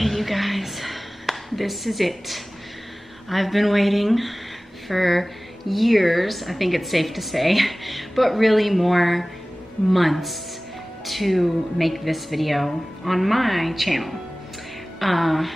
Okay, you guys, this is it. I've been waiting for years, I think it's safe to say, but really more months to make this video on my channel. Uh,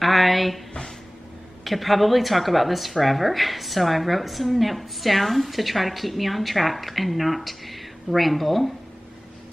I could probably talk about this forever, so I wrote some notes down to try to keep me on track and not ramble.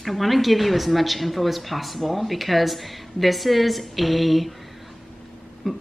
I want to give you as much info as possible because this is a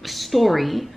story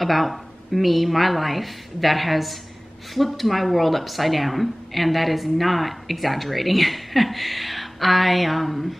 about me, my life, that has flipped my world upside down, and that is not exaggerating. I um,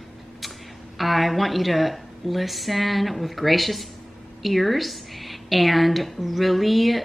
I want you to listen with gracious ears and really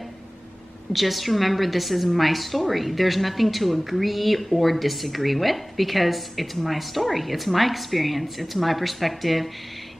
just remember this is my story. There's nothing to agree or disagree with because it's my story. It's my experience. It's my perspective.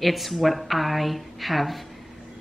It's what I have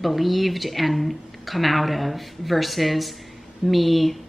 believed and come out of versus me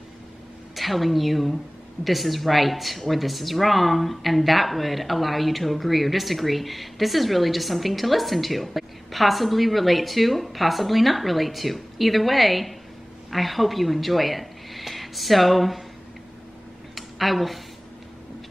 telling you this is right or this is wrong and that would allow you to agree or disagree. This is really just something to listen to. Possibly relate to, possibly not relate to. Either way, I hope you enjoy it. So I will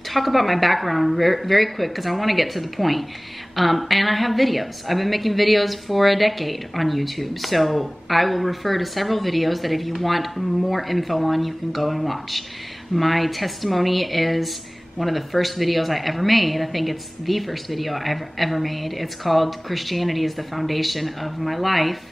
talk about my background very quick because I want to get to the point. Um, and I have videos. I've been making videos for a decade on YouTube. So I will refer to several videos that if you want more info on, you can go and watch. My testimony is one of the first videos I ever made. I think it's the first video I ever, ever made. It's called Christianity is the Foundation of My Life.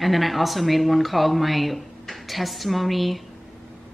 And then I also made one called My testimony,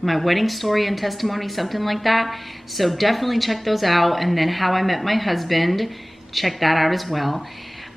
my wedding story and testimony, something like that. So definitely check those out. And then how I met my husband, check that out as well.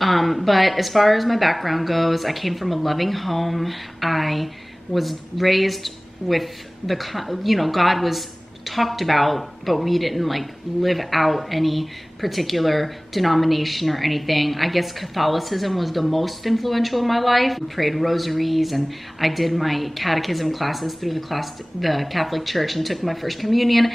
Um, but as far as my background goes, I came from a loving home. I was raised with the, you know, God was talked about, but we didn't like live out any particular denomination or anything. I guess Catholicism was the most influential in my life. We prayed rosaries and I did my catechism classes through the class, the Catholic Church and took my first communion,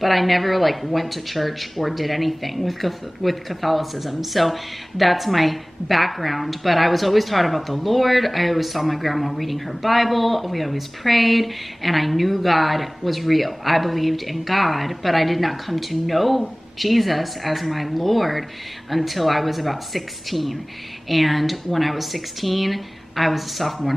but I never like went to church or did anything with, with Catholicism. So that's my background, but I was always taught about the Lord. I always saw my grandma reading her Bible. We always prayed and I knew God was real. I believed in God, but I did not come to know Jesus as my Lord until I was about 16. And when I was 16, I was a sophomore in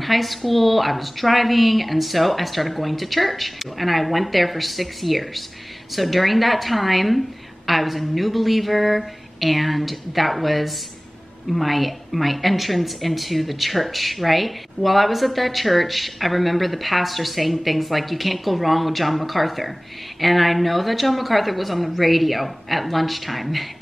high school, I was driving, and so I started going to church. And I went there for six years. So during that time, I was a new believer, and that was my my entrance into the church, right? While I was at that church, I remember the pastor saying things like, you can't go wrong with John MacArthur. And I know that John MacArthur was on the radio at lunchtime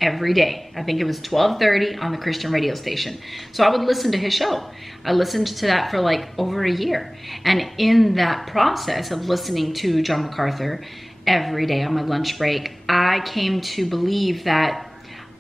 every day. I think it was 1230 on the Christian radio station. So I would listen to his show. I listened to that for like over a year. And in that process of listening to John MacArthur every day on my lunch break, I came to believe that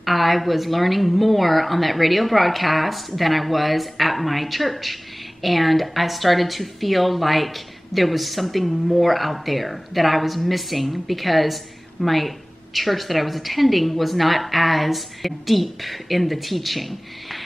I was learning more on that radio broadcast than I was at my church. And I started to feel like there was something more out there that I was missing because my church that I was attending was not as deep in the teaching.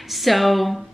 So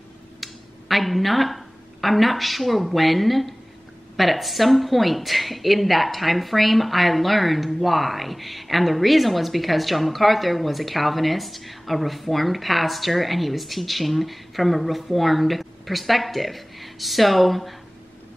I'm not I'm not sure when but at some point in that time frame, I learned why. And the reason was because John MacArthur was a Calvinist, a reformed pastor, and he was teaching from a reformed perspective. So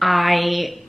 I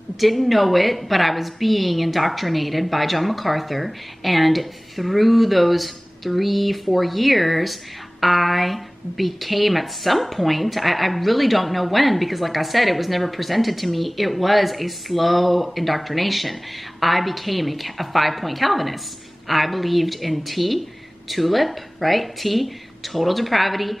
didn't know it, but I was being indoctrinated by John MacArthur. And through those three, four years, I became at some point, I, I, really don't know when, because like I said, it was never presented to me. It was a slow indoctrination. I became a, a five point Calvinist. I believed in T, tulip, right? T, total depravity,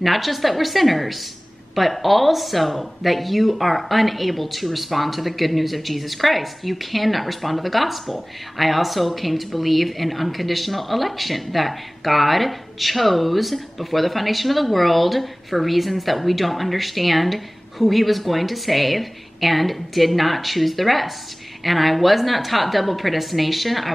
not just that we're sinners, but also that you are unable to respond to the good news of Jesus Christ. You cannot respond to the gospel. I also came to believe in unconditional election, that God chose before the foundation of the world for reasons that we don't understand who he was going to save and did not choose the rest. And I was not taught double predestination. I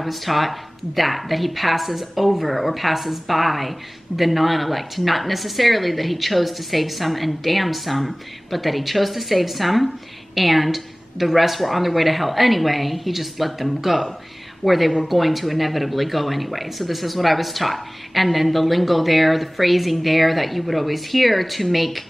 was taught that, that he passes over or passes by the non elect. Not necessarily that he chose to save some and damn some, but that he chose to save some and the rest were on their way to hell anyway. He just let them go where they were going to inevitably go anyway. So this is what I was taught. And then the lingo there, the phrasing there that you would always hear to make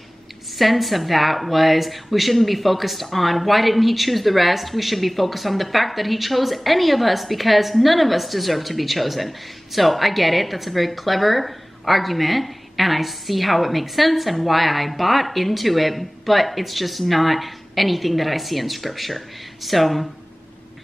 sense of that was we shouldn't be focused on why didn't he choose the rest? We should be focused on the fact that he chose any of us because none of us deserve to be chosen. So I get it. That's a very clever argument and I see how it makes sense and why I bought into it, but it's just not anything that I see in scripture. So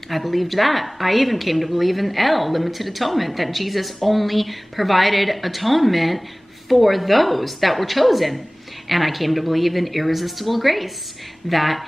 I believed that. I even came to believe in L, limited atonement, that Jesus only provided atonement for those that were chosen. And I came to believe in irresistible grace, that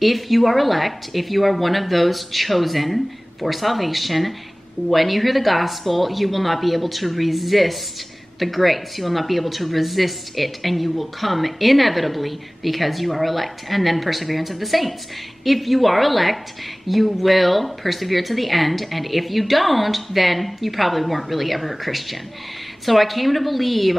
if you are elect, if you are one of those chosen for salvation, when you hear the gospel, you will not be able to resist the grace. You will not be able to resist it and you will come inevitably because you are elect. And then perseverance of the saints. If you are elect, you will persevere to the end. And if you don't, then you probably weren't really ever a Christian. So I came to believe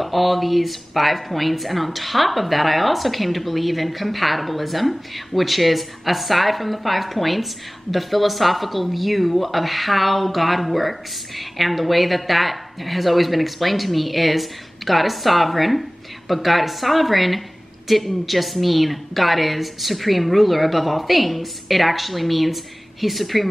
all these five points. And on top of that, I also came to believe in compatibilism, which is aside from the five points, the philosophical view of how God works. And the way that that has always been explained to me is God is sovereign, but God is sovereign didn't just mean God is supreme ruler above all things. It actually means He's supreme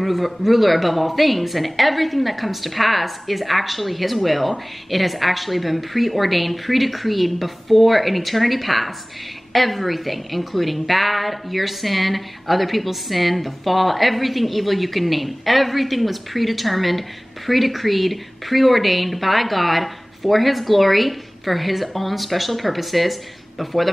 ruler above all things, and everything that comes to pass is actually His will. It has actually been preordained, pre decreed before an eternity past. Everything, including bad, your sin, other people's sin, the fall, everything evil you can name. Everything was predetermined, pre decreed, preordained by God for His glory, for His own special purposes before the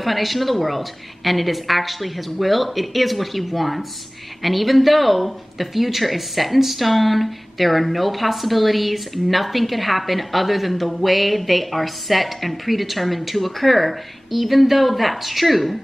foundation of the world. And it is actually His will, it is what He wants and even though the future is set in stone, there are no possibilities, nothing could happen other than the way they are set and predetermined to occur. Even though that's true,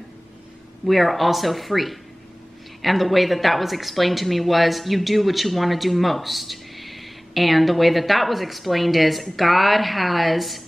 we are also free. And the way that that was explained to me was you do what you want to do most. And the way that that was explained is God has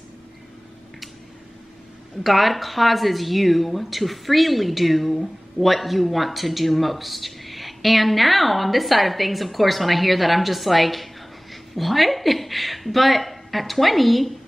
God causes you to freely do what you want to do most. And now on this side of things, of course, when I hear that, I'm just like, what? but at 20,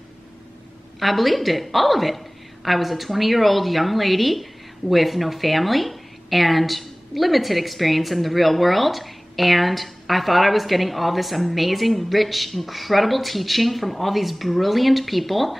I believed it, all of it. I was a 20 year old young lady with no family and limited experience in the real world. And I thought I was getting all this amazing, rich, incredible teaching from all these brilliant people.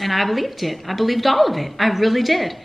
And I believed it. I believed all of it. I really did.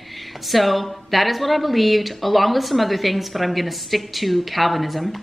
So that is what I believed along with some other things, but I'm gonna stick to Calvinism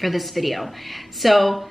for this video. So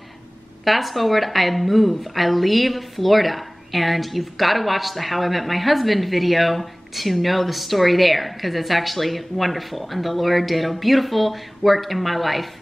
fast forward, I move, I leave Florida and you've gotta watch the How I Met My Husband video to know the story there because it's actually wonderful and the Lord did a beautiful work in my life.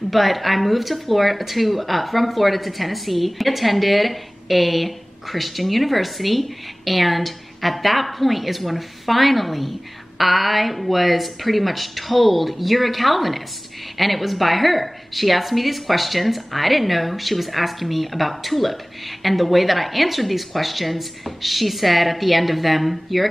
But I moved to Florida, to uh, from Florida to Tennessee, I attended a Christian university and at that point is when finally I was pretty much told, You're a Calvinist. And it was by her. She asked me these questions. I didn't know she was asking me about tulip. And the way that I answered these questions, she said at the end of them, You're a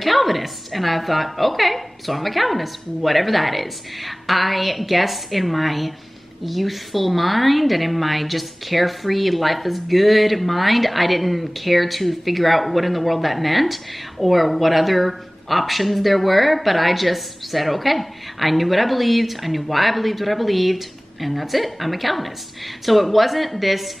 Calvinist. And I thought, Okay, so I'm a Calvinist, whatever that is. I guess in my youthful mind and in my just carefree life is good mind i didn't care to figure out what in the world that meant or what other options there were but i just said okay i knew what i believed i knew why i believed what i believed and that's it i'm a calvinist so it wasn't this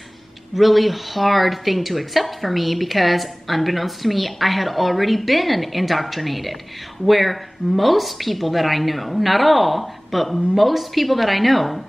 really hard thing to accept for me because unbeknownst to me, I had already been indoctrinated. Where most people that I know, not all, but most people that I know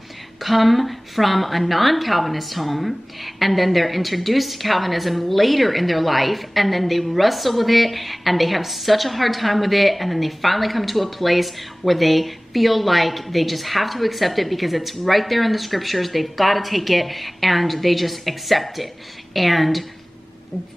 come from a non-Calvinist home and then they're introduced to Calvinism later in their life and then they wrestle with it and they have such a hard time with it and then they finally come to a place where they feel like they just have to accept it because it's right there in the scriptures they've got to take it and they just accept it. And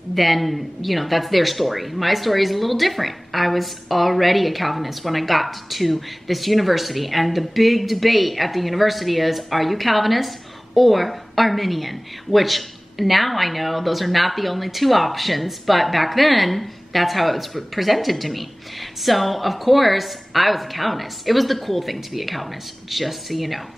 then you know that's their story my story is a little different i was already a calvinist when i got to this university and the big debate at the university is are you calvinist or arminian which Now I know those are not the only two options, but back then, that's how it was presented to me. So, of course, I was a Calvinist. It was the cool thing to be a Calvinist, just so you know.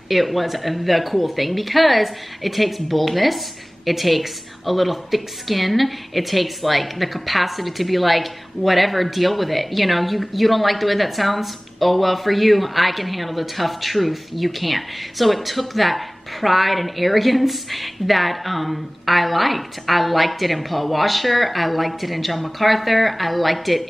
It was the cool thing because it takes boldness, it takes a little thick skin. It takes like the capacity to be like, whatever, deal with it. You know, you, you don't like the way that sounds? Oh, well, for you, I can handle the tough truth. You can't. So it took that pride and arrogance that um, I liked. I liked it in Paul Washer. I liked it in John MacArthur. I liked it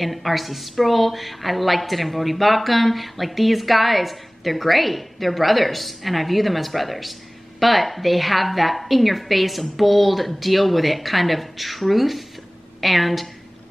in R.C. Sproul. I liked it in Voddie Baucham. Like these guys, they're great. They're brothers, and I view them as brothers but they have that in your face, bold, deal with it kind of truth. And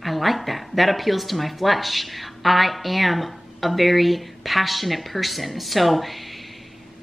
I like that. That appeals to my flesh. I am a very passionate person. So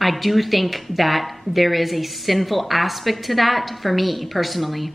I do think that there is a sinful aspect to that for me personally,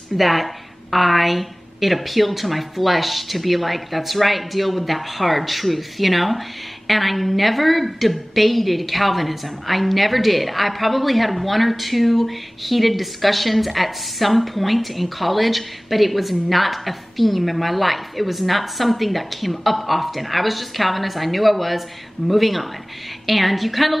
that I, it appealed to my flesh to be like, that's right, deal with that hard truth, you know? And I never debated Calvinism. I never did. I probably had one or two heated discussions at some point in college, but it was not a theme in my life. It was not something that came up often. I was just Calvinist. I knew I was moving on. And you kind of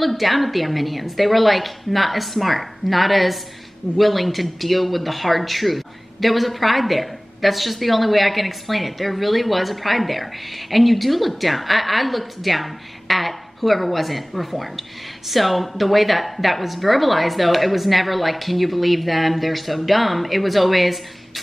look down at the Arminians. They were like not as smart, not as willing to deal with the hard truth. There was a pride there. That's just the only way I can explain it. There really was a pride there. And you do look down. I, I looked down at whoever wasn't reformed. So the way that that was verbalized though, it was never like, can you believe them? They're so dumb. It was always,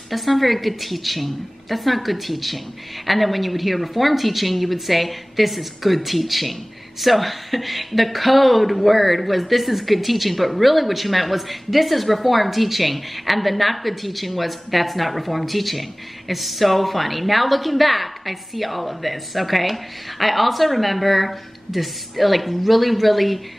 that's not very good teaching. That's not good teaching. And then when you would hear reform teaching, you would say, this is good teaching. So the code word was this is good teaching, but really what you meant was this is reformed teaching. And the not good teaching was that's not reformed teaching. It's so funny. Now looking back, I see all of this, okay? I also remember this, like really, really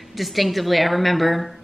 distinctively, I remember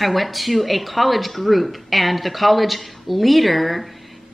I went to a college group and the college leader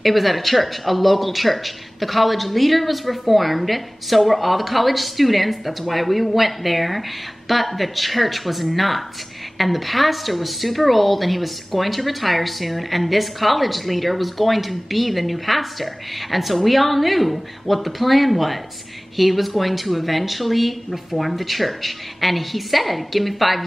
it was at a church, a local church. The college leader was reformed, so were all the college students. That's why we went there. But the church was not. And the pastor was super old and he was going to retire soon. And this college leader was going to be the new pastor. And so we all knew what the plan was. He was going to eventually reform the church. And he said, give me five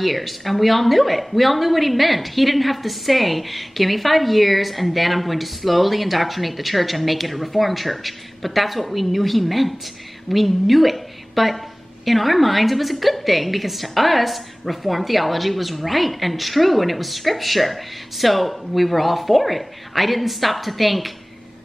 years. And we all knew it. We all knew what he meant. He didn't have to say, give me five years and then I'm going to slowly indoctrinate the church and make it a reformed church. But that's what we knew he meant. We knew it. But in our minds, it was a good thing because to us, Reformed theology was right and true and it was scripture. So we were all for it. I didn't stop to think,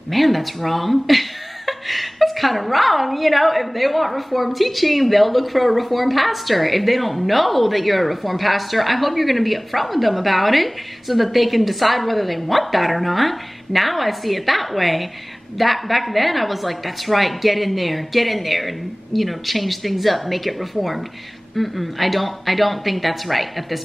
man, that's wrong. that's kind of wrong. You know, if they want Reformed teaching, they'll look for a Reformed pastor. If they don't know that you're a Reformed pastor, I hope you're going to be upfront with them about it so that they can decide whether they want that or not. Now I see it that way that back then I was like, that's right, get in there, get in there and, you know, change things up, make it reformed. Mm-mm, I don't, I don't think that's right at this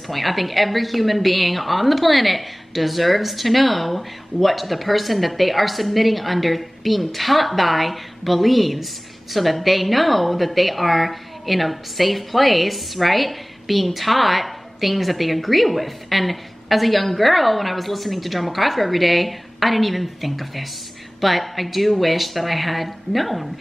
point. I think every human being on the planet deserves to know what the person that they are submitting under being taught by believes so that they know that they are in a safe place, right? Being taught things that they agree with. And as a young girl, when I was listening to John MacArthur every day, I didn't even think of this. But I do wish that I had known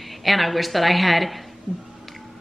and I wish that I had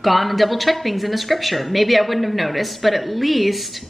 gone and double checked things in the scripture. Maybe I wouldn't have noticed, but at least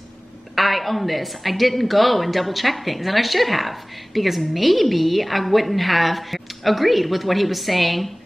I own this. I didn't go and double check things and I should have because maybe I wouldn't have agreed with what he was saying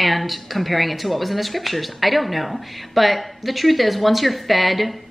and comparing it to what was in the scriptures. I don't know. But the truth is once you're fed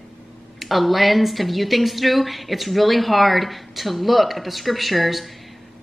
a lens to view things through, it's really hard to look at the scriptures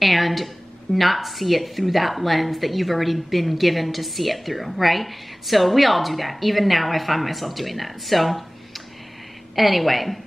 and not see it through that lens that you've already been given to see it through, right? So we all do that. Even now I find myself doing that. So anyway,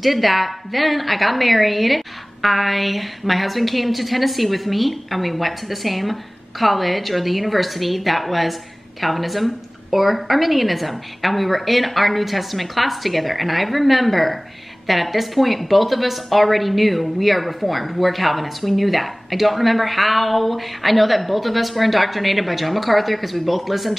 did that. Then I got married. I, my husband came to Tennessee with me and we went to the same college or the university that was Calvinism or Arminianism. And we were in our New Testament class together. And I remember that at this point, both of us already knew we are Reformed, we're Calvinists. We knew that. I don't remember how. I know that both of us were indoctrinated by John MacArthur because we both listened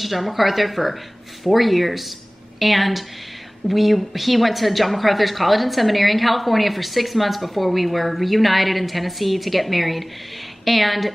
to John MacArthur for four years. And we he went to John MacArthur's College and Seminary in California for six months before we were reunited in Tennessee to get married. And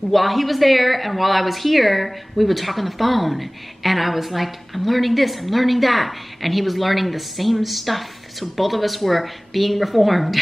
while he was there and while I was here, we would talk on the phone. And I was like, I'm learning this, I'm learning that. And he was learning the same stuff. So both of us were being reformed.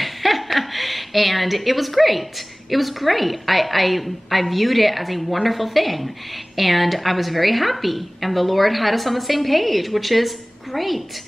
and it was great. It was great. I, I, I viewed it as a wonderful thing. And I was very happy. And the Lord had us on the same page, which is great.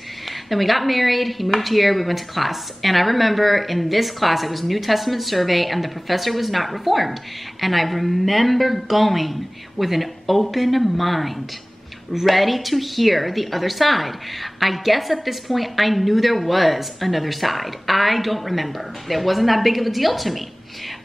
Then we got married, he moved here, we went to class. And I remember in this class, it was New Testament survey and the professor was not reformed. And I remember going with an open mind, ready to hear the other side. I guess at this point, I knew there was another side. I don't remember. It wasn't that big of a deal to me.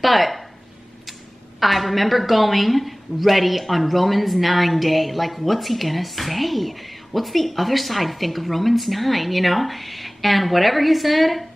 But I remember going ready on Romans 9 day. Like, what's he gonna say? what's the other side think of Romans 9, you know? And whatever he said,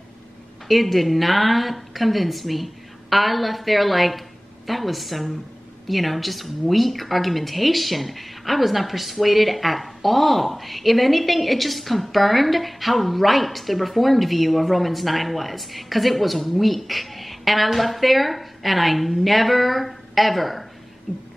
it did not convince me. I left there like, that was some, you know, just weak argumentation. I was not persuaded at all. If anything, it just confirmed how right the Reformed view of Romans 9 was, because it was weak. And I left there and I never, ever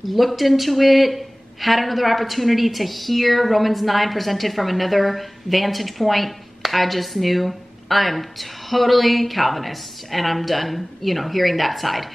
looked into it, had another opportunity to hear Romans 9 presented from another vantage point, I just knew I'm totally Calvinist and I'm done, you know, hearing that side.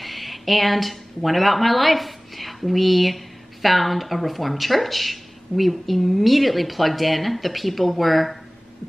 And went about my life. We found a Reformed church. We immediately plugged in. The people were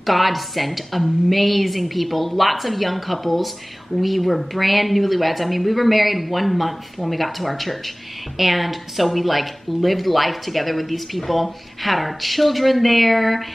God sent amazing people, lots of young couples. We were brand newlyweds. I mean, we were married one month when we got to our church. And so we like lived life together with these people, had our children there.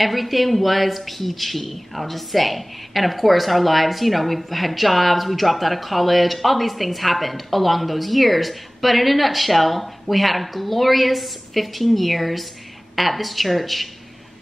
Everything was peachy, I'll just say. And of course, our lives, you know, we've had jobs, we dropped out of college, all these things happened along those years. But in a nutshell, we had a glorious 15 years at this church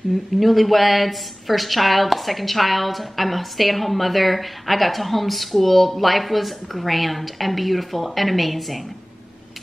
newlyweds, first child, second child. I'm a stay-at-home mother. I got to homeschool. Life was grand and beautiful and amazing.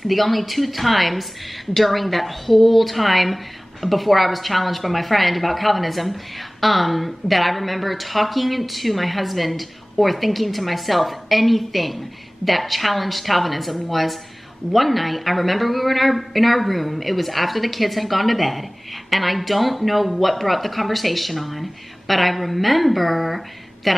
The only two times during that whole time before I was challenged by my friend about Calvinism um, that I remember talking to my husband or thinking to myself anything that challenged Calvinism was one night i remember we were in our in our room it was after the kids had gone to bed and i don't know what brought the conversation on but i remember that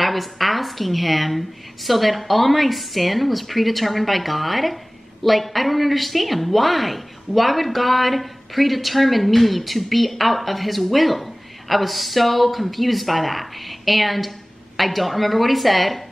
i was asking him so that all my sin was predetermined by god. Like i don't understand. Why? Why would god predetermine me to be out of his will i was so confused by that and i don't remember what he said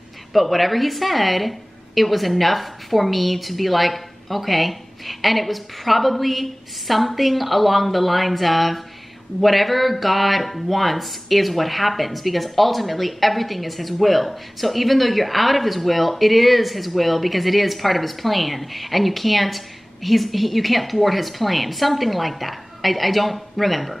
but whatever he said it was enough for me to be like okay. And it was probably something along the lines of whatever God wants is what happens because ultimately everything is his will. So even though you're out of his will, it is his will because it is part of his plan and you can't he's he, you can't thwart his plan. Something like that. I, I don't remember.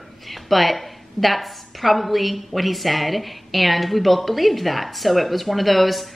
But that's probably what he said and we both believed that. So it was one of those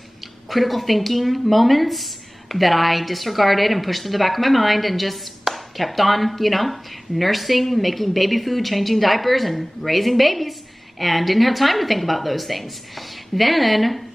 critical thinking moments that I disregarded and pushed to the back of my mind and just kept on, you know, nursing, making baby food, changing diapers, and raising babies, and didn't have time to think about those things. Then,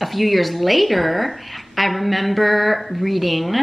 a few years later, I remember reading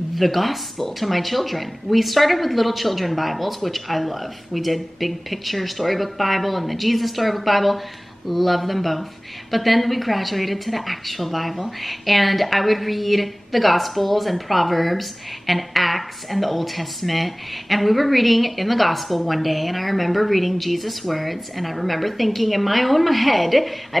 the gospel to my children. We started with little children Bibles, which I love. We did big picture storybook Bible and the Jesus storybook Bible love them both. But then we graduated to the actual Bible and I would read the Gospels and Proverbs and Acts and the Old Testament. And we were reading in the Gospel one day and I remember reading Jesus' words and I remember thinking in my own head, I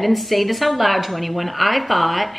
didn't say this out loud to anyone, I thought,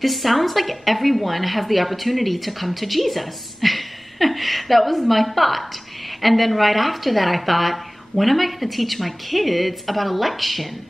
this sounds like everyone has the opportunity to come to Jesus. that was my thought. And then right after that, I thought, when am I going to teach my kids about election?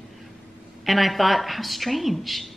And I thought, how strange.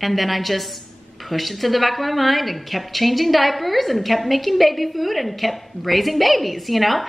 And then I just pushed it to the back of my mind and kept changing diapers and kept making baby food and kept raising babies, you know,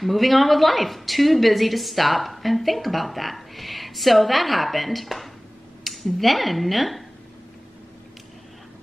moving on with life. Too busy to stop and think about that. So that happened. Then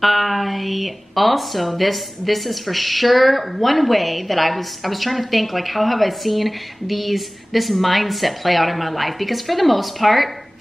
I also this this is for sure one way that I was I was trying to think like how have I seen these this mindset play out in my life because for the most part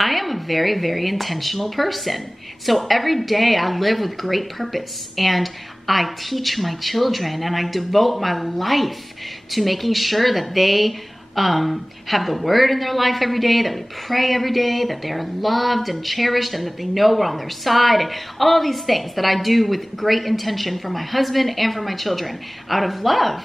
I am a very very intentional person. So every day I live with great purpose and I teach my children and I devote my life to making sure that they um, have the word in their life every day, that we pray every day, that they are loved and cherished, and that they know we're on their side, and all these things that I do with great intention for my husband and for my children out of love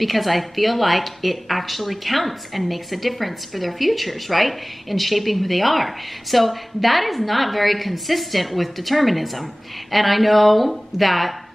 because I feel like it actually counts and makes a difference for their futures, right? In shaping who they are. So that is not very consistent with determinism. And I know that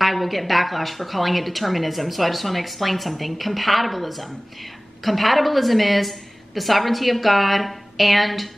I will get backlash for calling it determinism. So I just want to explain something. Compatibilism. Compatibilism is the sovereignty of God and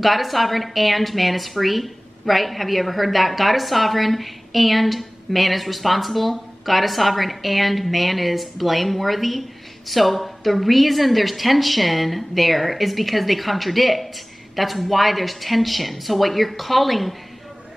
God is sovereign and man is free, right? Have you ever heard that? God is sovereign and man is responsible. God is sovereign and man is blameworthy. So the reason there's tension there is because they contradict. That's why there's tension. So what you're calling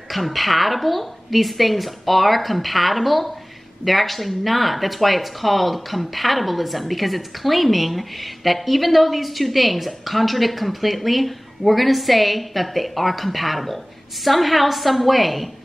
compatible, these things are compatible, they're actually not. That's why it's called compatibilism because it's claiming that even though these two things contradict completely, we're going to say that they are compatible. Somehow, some way,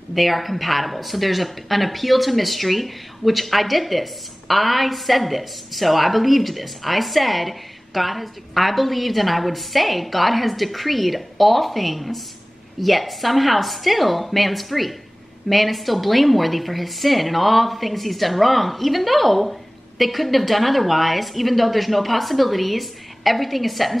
they are compatible. So there's a, an appeal to mystery, which I did this. I said this. So I believed this. I said, God has, I believed and I would say God has decreed all things, yet somehow still man's free man is still blameworthy for his sin and all the things he's done wrong, even though they couldn't have done otherwise, even though there's no possibilities, everything is set in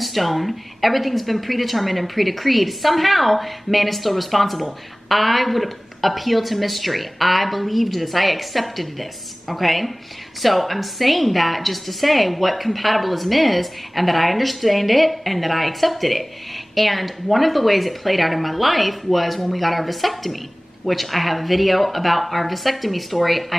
stone, everything's been predetermined and pre-decreed, somehow man is still responsible. I would appeal to mystery. I believed this, I accepted this, okay? So I'm saying that just to say what compatibilism is and that I understand it and that I accepted it. And one of the ways it played out in my life was when we got our vasectomy which I have a video about our vasectomy story. I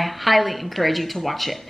highly encourage you to watch it.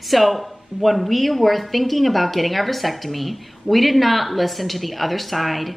So when we were thinking about getting our vasectomy, we did not listen to the other side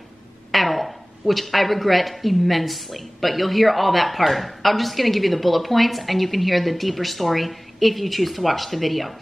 at all, which I regret immensely, but you'll hear all that part. I'm just gonna give you the bullet points and you can hear the deeper story if you choose to watch the video.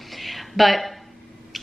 But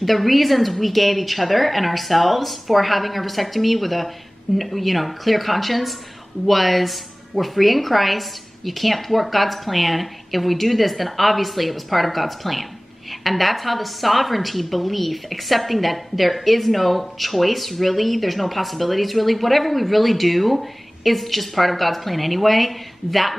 the reasons we gave each other and ourselves for having our vasectomy with a you know clear conscience was we're free in Christ. You can't thwart God's plan. If we do this, then obviously it was part of God's plan. And that's how the sovereignty belief, accepting that there is no choice really, there's no possibilities really, whatever we really do is just part of God's plan anyway. That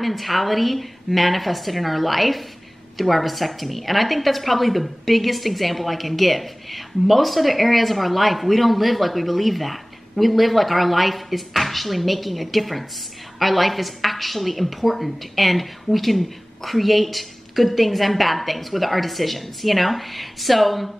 mentality manifested in our life through our vasectomy. And I think that's probably the biggest example I can give. Most other areas of our life, we don't live like we believe that. We live like our life is actually making a difference our life is actually important and we can create good things and bad things with our decisions, you know? So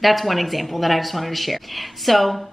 that's one example that I just wanted to share. So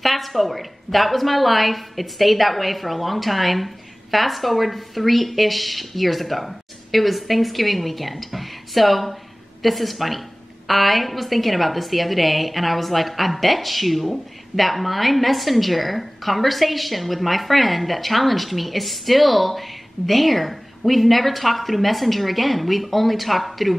fast forward, that was my life. It stayed that way for a long time. Fast forward three-ish years ago. It was Thanksgiving weekend. So this is funny. I was thinking about this the other day and I was like, I bet you that my messenger conversation with my friend that challenged me is still there. We've never talked through Messenger again. We've only talked through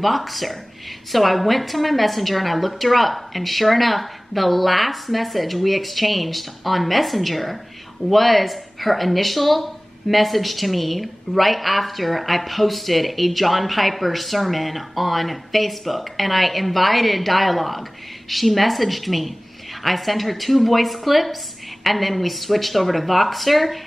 Voxer. So I went to my messenger and I looked her up and sure enough, the last message we exchanged on Messenger was her initial message to me right after I posted a John Piper sermon on Facebook and I invited dialogue. She messaged me I sent her two voice clips and then we switched over to Voxer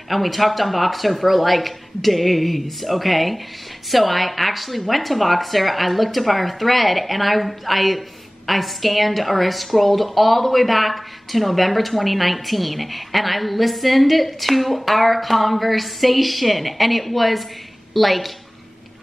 and we talked on Voxer for like days, okay? So I actually went to Voxer, I looked up our thread and I, I, I scanned or I scrolled all the way back to November 2019 and I listened to our conversation and it was like,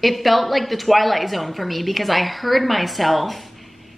it felt like the Twilight Zone for me because I heard myself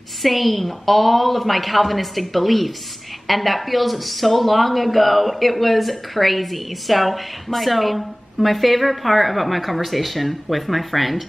saying all of my Calvinistic beliefs. And that feels so long ago. It was crazy. So my so my favorite part about my conversation with my friend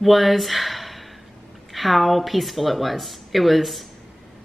was how peaceful it was. It was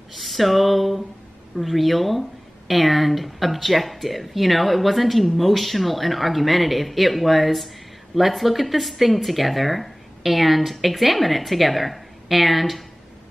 so real and objective. You know, it wasn't emotional and argumentative. It was, let's look at this thing together and examine it together and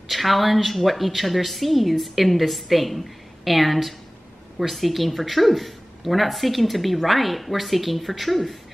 challenge what each other sees in this thing. And we're seeking for truth. We're not seeking to be right, we're seeking for truth.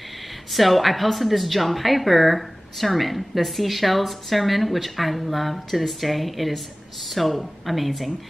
So I posted this John Piper sermon, the seashells sermon, which I love to this day. It is so amazing.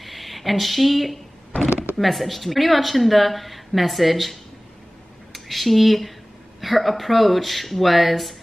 And she messaged me. Pretty much in the message, she, her approach was,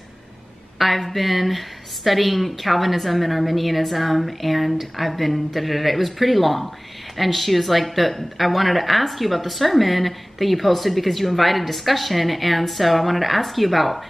I've been studying Calvinism and Arminianism and I've been, da, da, da, it was pretty long. And she was like, the, I wanted to ask you about the sermon that you posted because you invited discussion. And so I wanted to ask you about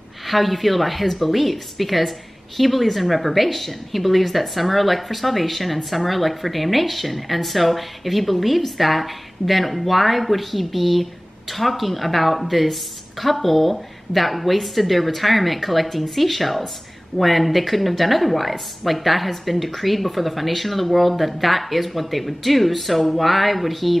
how you feel about his beliefs because he believes in reprobation. He believes that some are elect for salvation and some are elect for damnation. And so if he believes that, then why would he be talking about this couple that wasted their retirement collecting seashells when they couldn't have done otherwise? Like that has been decreed before the foundation of the world that that is what they would do. So why would he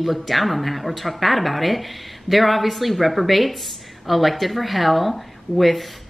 look down on that or talk bad about it? They're obviously reprobates elected for hell with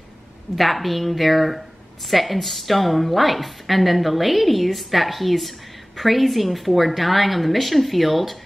that being their set in stone life. And then the ladies that he's praising for dying on the mission field,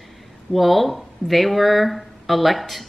well, they were elect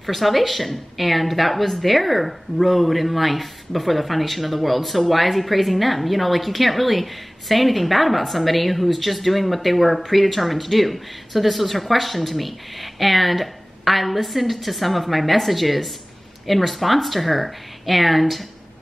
for salvation. And that was their road in life before the foundation of the world. So why is he praising them? You know, like you can't really say anything bad about somebody who's just doing what they were predetermined to do. So this was her question to me. And I listened to some of my messages in response to her. And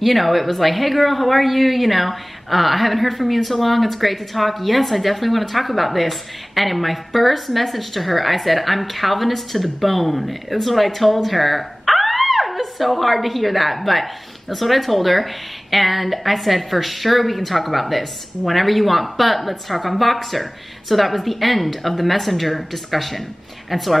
you know, it was like, hey girl, how are you? You know, uh, I haven't heard from you in so long. It's great to talk. Yes, I definitely want to talk about this. And in my first message to her, I said, I'm Calvinist to the bone. That's what I told her. Ah, it was so hard to hear that, but that's what I told her. And I said, for sure we can talk about this whenever you want, but let's talk on Voxer. So that was the end of the Messenger discussion. And so I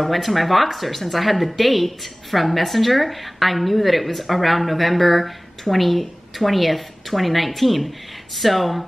went to my Voxer. Since I had the date from Messenger, I knew that it was around November 20, 20th, 2019. So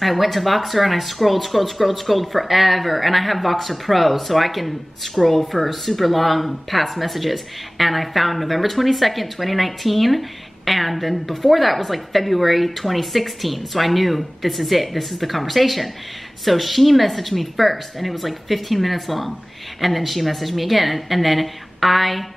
I went to Voxer and I scrolled, scrolled, scrolled, scrolled forever. And I have Voxer Pro, so I can scroll for super long past messages. And I found November 22nd, 2019 and then before that was like February 2016. So I knew this is it, this is the conversation. So she messaged me first and it was like 15 minutes long. And then she messaged me again. And then I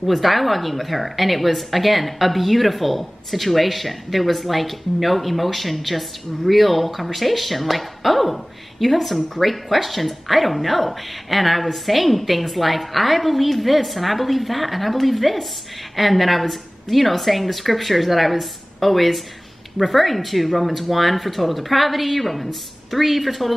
was dialoguing with her and it was again a beautiful situation there was like no emotion just real conversation like oh you have some great questions i don't know and i was saying things like i believe this and i believe that and i believe this and then i was you know, saying the scriptures that I was always referring to Romans 1 for total depravity, Romans 3 for total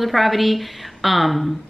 depravity, um,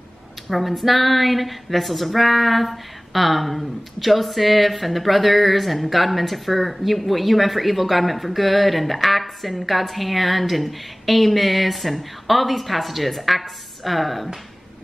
Romans 9, vessels of wrath, um, Joseph and the brothers, and God meant it for you, what you meant for evil, God meant for good, and the axe in God's hand, and Amos, and all these passages, Acts uh,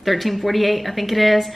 1348, I think it is,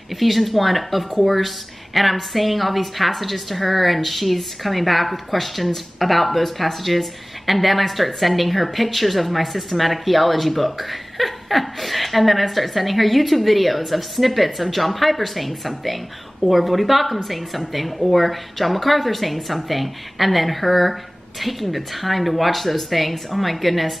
Ephesians 1, of course, and I'm saying all these passages to her and she's coming back with questions about those passages. And then I start sending her pictures of my systematic theology book. and then I start sending her YouTube videos of snippets of John Piper saying something, or Voddie Baucham saying something, or John MacArthur saying something. And then her taking the time to watch those things, oh my goodness,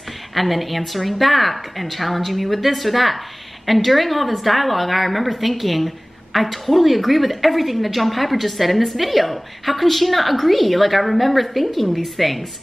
and then answering back and challenging me with this or that. And during all this dialogue, I remember thinking, I totally agree with everything that John Piper just said in this video. How can she not agree? Like I remember thinking these things.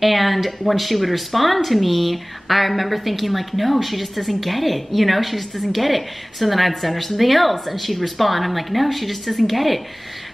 And when she would respond to me, I remember thinking like, no, she just doesn't get it. You know, she just doesn't get it. So then I'd send her something else and she'd respond. I'm like, no, she just doesn't get it.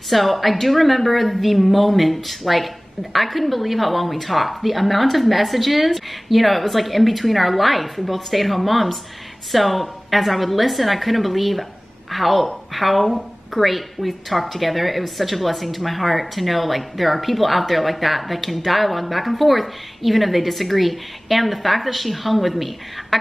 So I do remember the moment, like I couldn't believe how long we talked. The amount of messages, you know, it was like in between our life. We both stay at home moms. So as I would listen, I couldn't believe how how great we talked together. It was such a blessing to my heart to know like there are people out there like that that can dialogue back and forth even if they disagree. And the fact that she hung with me. I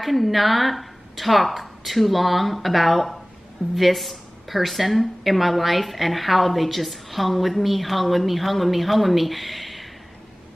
cannot talk too long about this person in my life and how they just hung with me, hung with me, hung with me, hung with me,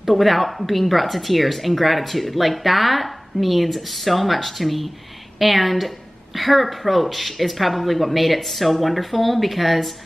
but without being brought to tears and gratitude. Like that means so much to me. And her approach is probably what made it so wonderful because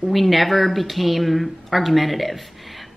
we never became argumentative.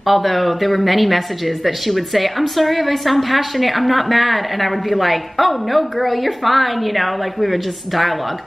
Although there were many messages that she would say, I'm sorry if I sound passionate, I'm not mad. And I would be like, oh no, girl, you're fine, you know, like we would just dialogue.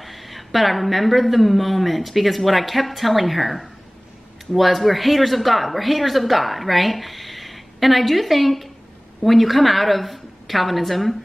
But I remember the moment because what I kept telling her was, we're haters of God, we're haters of God, right? And I do think when you come out of Calvinism,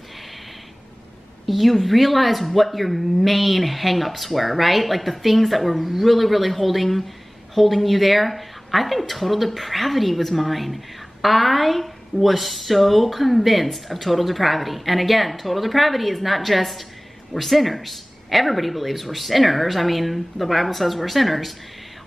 you realize what your main hangups were, right? Like the things that were really, really holding holding you there. I think total depravity was mine. I was so convinced of total depravity. And again, total depravity is not just we're sinners. Everybody believes we're sinners. I mean, the Bible says we're sinners.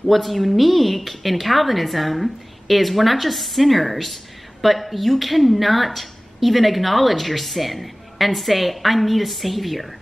What's unique in Calvinism is we're not just sinners, but you cannot even acknowledge your sin and say, I need a savior.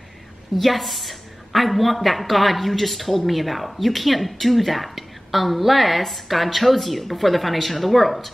Yes, I want that God you just told me about. You can't do that unless God chose you before the foundation of the world.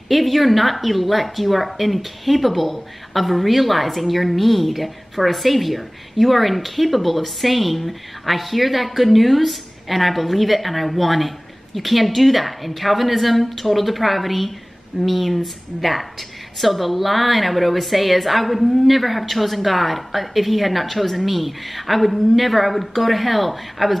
If you're not elect, you are incapable of realizing your need for a savior. You are incapable of saying, I hear that good news and I believe it and I want it. You can't do that. In Calvinism, total depravity means that. So the line I would always say is, I would never have chosen God uh, if he had not chosen me. I would never, I would go to hell. I was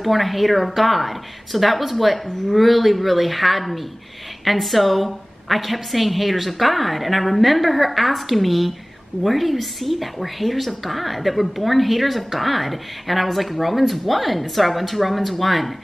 born a hater of God. So that was what really, really had me. And so I kept saying haters of God. And I remember her asking me, where do you see that we're haters of God, that we're born haters of God? And I was like, Romans 1. So I went to Romans 1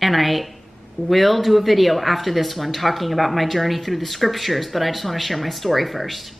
and I will do a video after this one talking about my journey through the scriptures, but I just want to share my story first.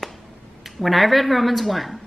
When I read Romans 1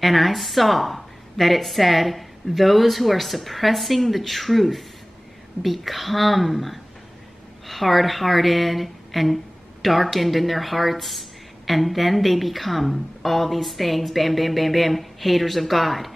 and I saw that it said, those who are suppressing the truth become hard hearted and darkened in their hearts, and then they become all these things bam, bam, bam, bam, haters of God.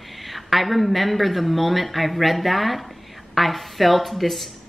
I remember the moment I read that, I felt this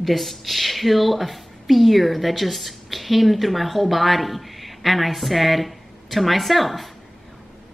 this chill of fear that just came through my whole body. And I said to myself,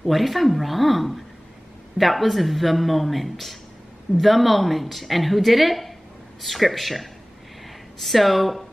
what if I'm wrong? That was the moment. The moment. And who did it? Scripture. So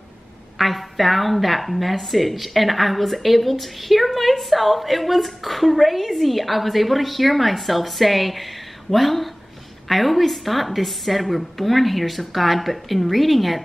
I found that message and I was able to hear myself. It was crazy. I was able to hear myself say, well, I always thought this said we're born haters of God, but in reading it,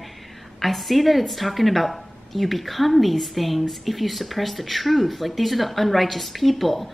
I see that it's talking about you become these things if you suppress the truth. Like these are the unrighteous people.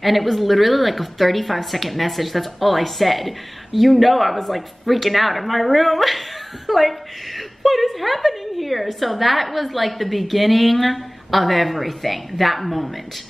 And it was literally like a 35 second message. That's all I said. You know, I was like freaking out in my room. like, what is happening here? So that was like the beginning of everything, that moment.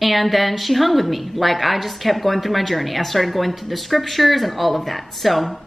And then she hung with me. Like I just kept going through my journey. I started going through the scriptures and all of that. So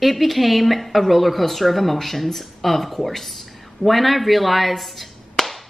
it became a roller coaster of emotions, of course. When I realized,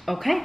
okay,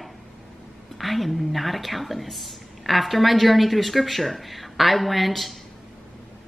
I am not a Calvinist. After my journey through scripture, I went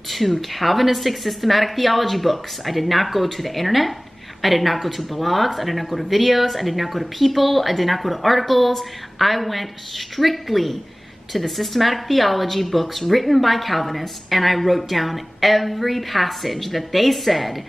to Calvinistic systematic theology books. I did not go to the internet. I did not go to blogs. I did not go to videos. I did not go to people. I did not go to articles. I went strictly to the systematic theology books written by Calvinists and I wrote down every passage that they said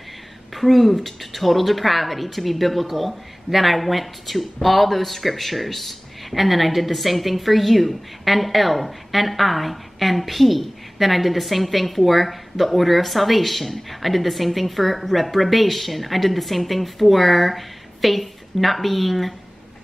proved total depravity to be biblical. Then I went to all those scriptures and then I did the same thing for U and L and I and P. Then I did the same thing for the order of salvation. I did the same thing for reprobation. I did the same thing for faith not being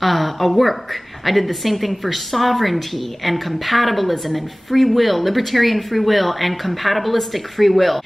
uh, a work. I did the same thing for sovereignty and compatibilism and free will, libertarian free will and compatibilistic free will.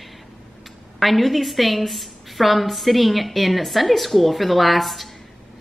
I knew these things from sitting in Sunday school for the last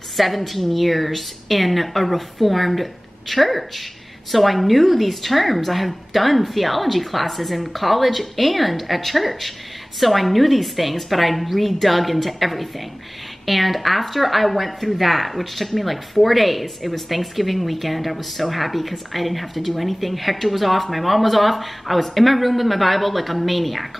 17 years in a reformed church. So I knew these terms. I have done theology classes in college and at church. So I knew these things, but I redug into everything. And after I went through that, which took me like four days, it was Thanksgiving weekend. I was so happy because I didn't have to do anything. Hector was off, my mom was off. I was in my room with my Bible like a maniac,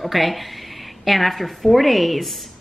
okay? And after four days,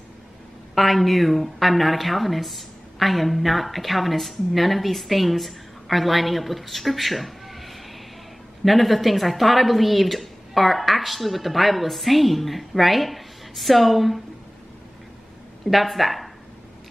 I knew I'm not a Calvinist. I am not a Calvinist. None of these things are lining up with scripture. None of the things I thought I believed are actually what the Bible is saying, right? So that's that.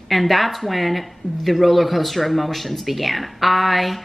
And that's when the roller coaster of emotions began. I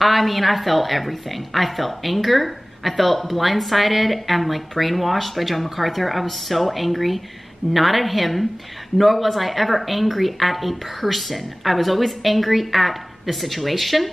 I mean, I felt everything. I felt anger. I felt blindsided and like brainwashed by John MacArthur. I was so angry, not at him, nor was I ever angry at a person. I was always angry at the situation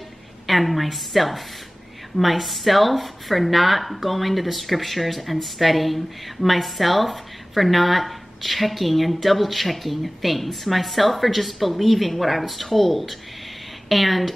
and myself. Myself for not going to the scriptures and studying. Myself for not checking and double checking things. Myself for just believing what I was told. And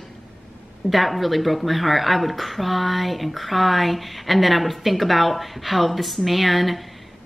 that really broke my heart. I would cry and cry. And then I would think about how this man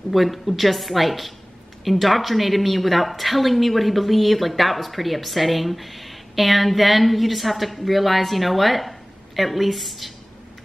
would just like indoctrinated me without telling me what he believed. Like that was pretty upsetting. And then you just have to realize, you know what? At least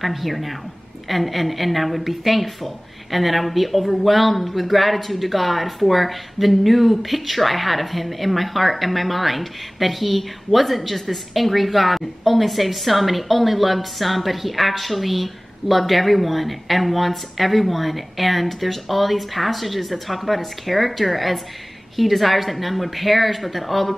I'm here now. And, and, and I would be thankful and then I would be overwhelmed with gratitude to God for the new picture I had of him in my heart and my mind. That he wasn't just this angry God, only saved some and he only loved some, but he actually loved everyone and wants everyone. And there's all these passages that talk about his character as he desires that none would perish, but that all would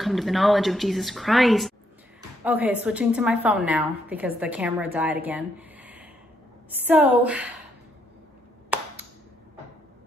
come to the knowledge of Jesus Christ. Okay, switching to my phone now because the camera died again. So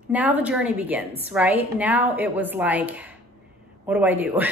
now the journey begins, right? Now it was like, what do I do?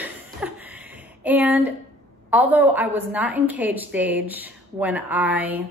and although I was not in cage stage when I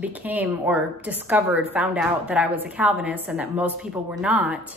became or discovered, found out that I was a Calvinist and that most people were not,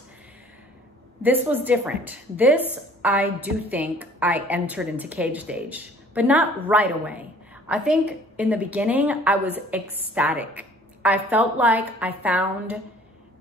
this was different. This, I do think I entered into cage stage, but not right away. I think in the beginning, I was ecstatic. I felt like I found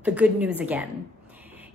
the good news again.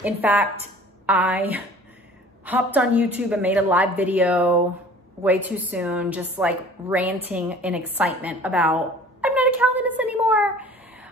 In fact, I hopped on YouTube and made a live video way too soon, just like ranting in excitement about, I'm not a Calvinist anymore.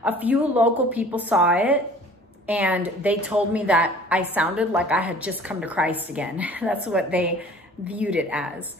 A few local people saw it and they told me that I sounded like I had just come to Christ again. That's what they viewed it as.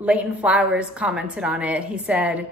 Leighton Flowers commented on it. He said,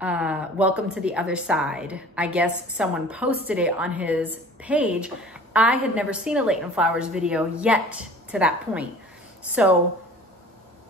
uh, welcome to the other side. I guess someone posted it on his page. I had never seen a Leighton Flowers video yet to that point. So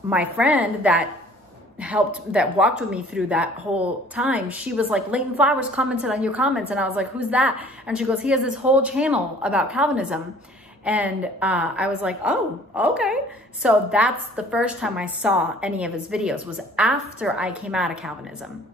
my friend that helped, that walked with me through that whole time, she was like, Leighton Flowers commented on your comments. And I was like, who's that? And she goes, he has this whole channel about Calvinism. And uh, I was like, oh, okay. So that's the first time I saw any of his videos was after I came out of Calvinism.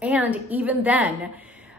And even then,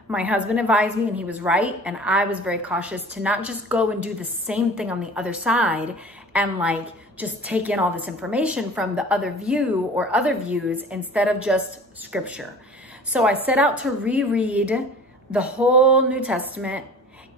my husband advised me and he was right. And I was very cautious to not just go and do the same thing on the other side and like just take in all this information from the other view or other views instead of just scripture. So I set out to reread the whole New Testament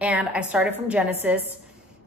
and I started from Genesis,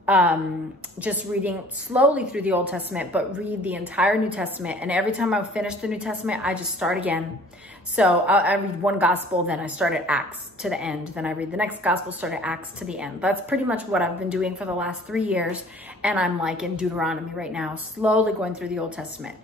um, just reading slowly through the Old Testament, but read the entire New Testament. And every time I finish the New Testament, I just start again so I, I read one gospel, then I start at Acts to the end. Then I read the next gospel, start at Acts to the end. That's pretty much what I've been doing for the last three years. And I'm like in Deuteronomy right now, slowly going through the Old Testament.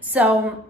So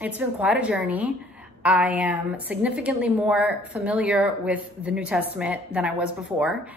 it's been quite a journey. I am significantly more familiar with the New Testament than I was before.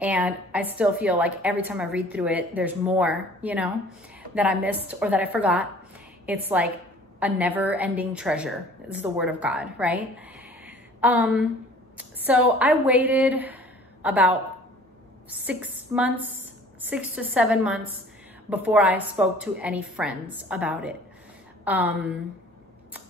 And I still feel like every time I read through it, there's more, you know, that I missed or that I forgot. It's like a never ending treasure is the word of God, right? Um, so I waited about six months, six to seven months before I spoke to any friends about it. Um,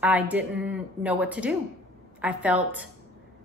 I didn't know what to do. I felt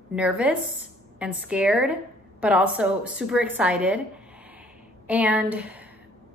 nervous and scared, but also super excited. And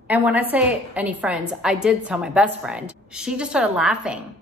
and when I say any friends, I did tell my best friend. She just started laughing.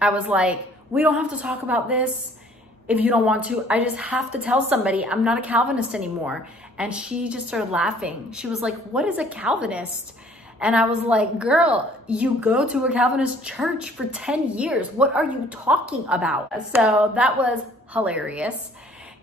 I was like, we don't have to talk about this if you don't want to. I just have to tell somebody I'm not a Calvinist anymore. And she just started laughing. She was like, what is a Calvinist? And I was like, girl, you go to a Calvinist church for 10 years. What are you talking about? So that was hilarious.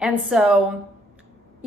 And so,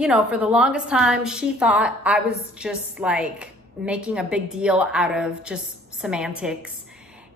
you know, for the longest time, she thought I was just like making a big deal out of just semantics.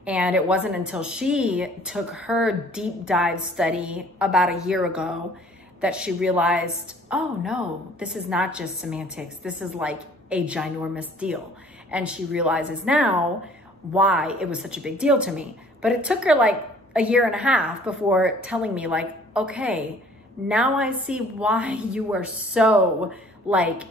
And it wasn't until she took her deep dive study about a year ago that she realized, oh no, this is not just semantics. This is like a ginormous deal. And she realizes now why it was such a big deal to me. But it took her like a year and a half before telling me like, okay, now I see why you were so like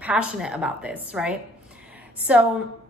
passionate about this, right? So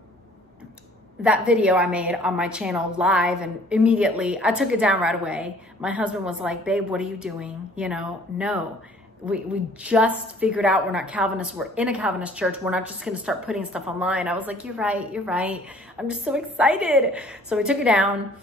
that video I made on my channel live and immediately I took it down right away. My husband was like, babe, what are you doing? You know, no, we, we just figured out we're not Calvinists. We're in a Calvinist church. We're not just going to start putting stuff online. I was like, you're right. You're right. I'm just so excited. So we took it down.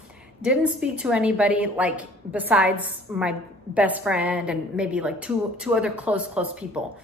Didn't speak to anybody like besides my best friend and maybe like two, two other close, close people.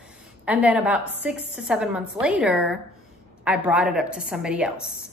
And then about six to seven months later, I brought it up to somebody else.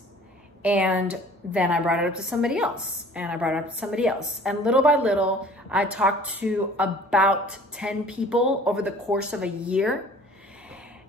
And then I brought it up to somebody else and I brought it up to somebody else. And little by little, I talked to about 10 people over the course of a year.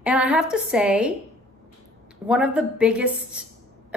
And I have to say, one of the biggest,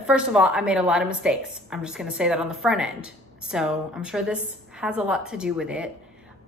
first of all, I made a lot of mistakes. I'm just gonna say that on the front end. So I'm sure this has a lot to do with it.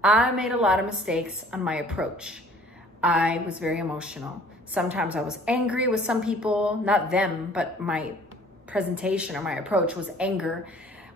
I made a lot of mistakes on my approach. I was very emotional. Sometimes I was angry with some people, not them, but my presentation or my approach was anger.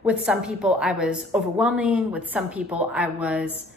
With some people, I was overwhelming. With some people, I was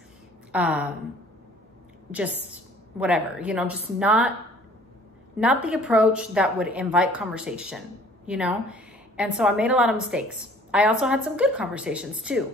um, just whatever, you know, just not not the approach that would invite conversation, you know? And so I made a lot of mistakes. I also had some good conversations too.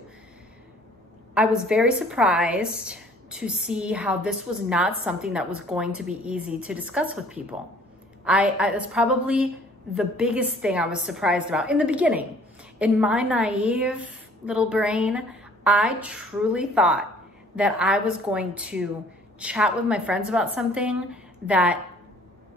I was very surprised to see how this was not something that was going to be easy to discuss with people. I, I that's probably the biggest thing I was surprised about in the beginning. In my naive little brain, I truly thought that I was going to chat with my friends about something that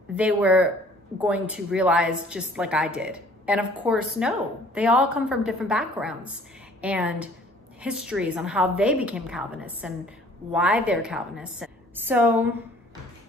they were going to realize just like I did. And of course, no, they all come from different backgrounds and histories on how they became Calvinists and why they're Calvinists. So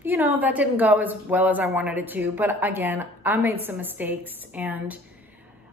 you know, that didn't go as well as I wanted it to. But again, I made some mistakes and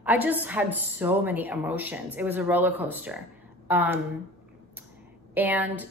I just had so many emotions. It was a roller coaster. Um, and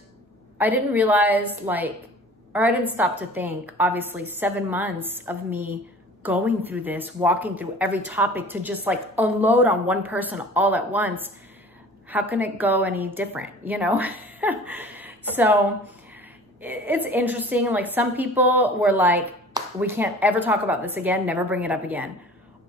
I didn't realize like, or I didn't stop to think, obviously seven months of me going through this, walking through every topic to just like unload on one person all at once. How can it go any different, you know? so it's interesting. Like some people were like, we can't ever talk about this again. Never bring it up again.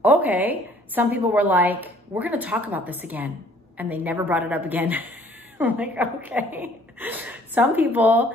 Okay. Some people were like, we're going to talk about this again. And they never brought it up again. I'm like, okay. Some people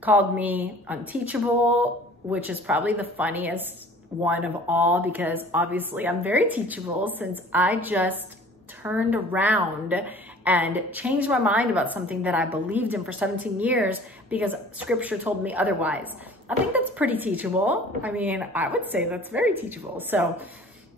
called me unteachable, which is probably the funniest one of all because obviously I'm very teachable since I just turned around and changed my mind about something that I believed in for 17 years because scripture told me otherwise. I think that's pretty teachable. I mean, I would say that's very teachable. So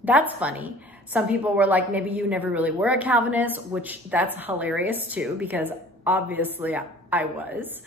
that's funny. Some people were like, maybe you never really were a Calvinist, which that's hilarious too, because obviously I, was.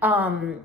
Um,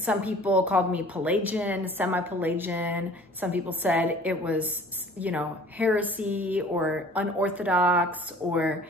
some people called me Pelagian, semi-Pelagian. Some people said it was, you know, heresy or unorthodox or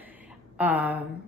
um,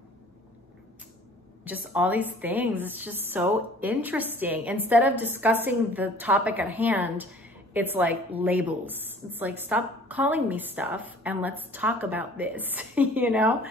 just all these things. It's just so interesting. Instead of discussing the topic at hand, it's like labels. It's like, stop calling me stuff and let's talk about this, you know?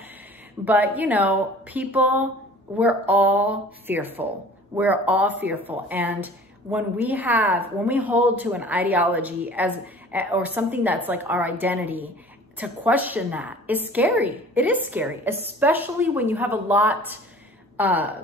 But, you know, people, we're all fearful. We're all fearful. And when we have, when we hold to an ideology as, or something that's like our identity to question that is scary. It is scary, especially when you have a lot uh,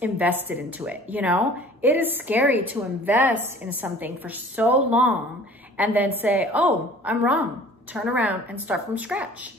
invested into it, you know? It is scary to invest in something for so long and then say, oh, I'm wrong. Turn around and start from scratch.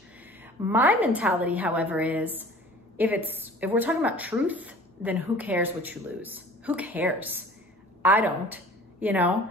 My mentality, however, is if it's if we're talking about truth, then who cares what you lose? Who cares? I don't, you know?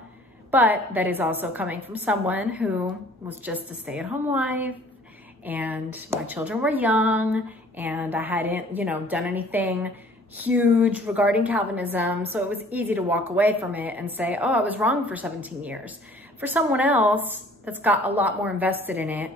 But that is also coming from someone who was just a stay-at-home wife and my children were young and I hadn't, you know, done anything huge regarding Calvinism. So it was easy to walk away from it and say, oh, I was wrong for 17 years. For someone else that's got a lot more invested in it,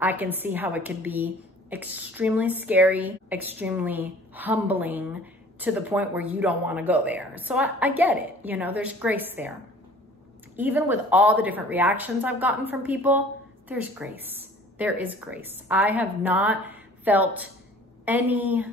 I can see how it could be extremely scary, extremely humbling, to the point where you don't want to go there. So I, I get it. You know, there's grace there. Even with all the different reactions I've gotten from people, there's grace. There is grace. I have not felt any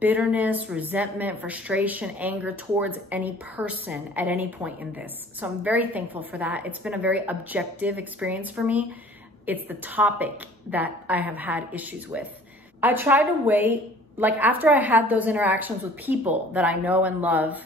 bitterness, resentment, frustration, anger towards any person at any point in this. So I'm very thankful for that. It's been a very objective experience for me. It's the topic that I have had issues with. I try to wait, like after I had those interactions with people that I know and love,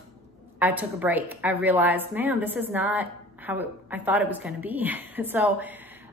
I took a break. I realized, man, this is not how it, I thought it was going to be. so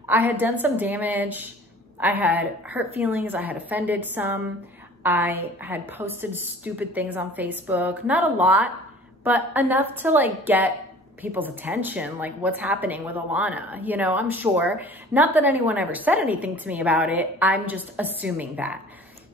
I had done some damage. I had hurt feelings. I had offended some. I had posted stupid things on Facebook, not a lot, but enough to like get people's attention, like what's happening with Alana, you know, I'm sure. Not that anyone ever said anything to me about it. I'm just assuming that.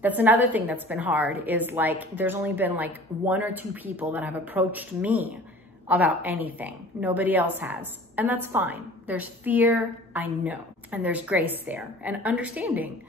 That's another thing that's been hard is like, there's only been like one or two people that have approached me about anything. Nobody else has. And that's fine. There's fear, I know. And there's grace there and understanding.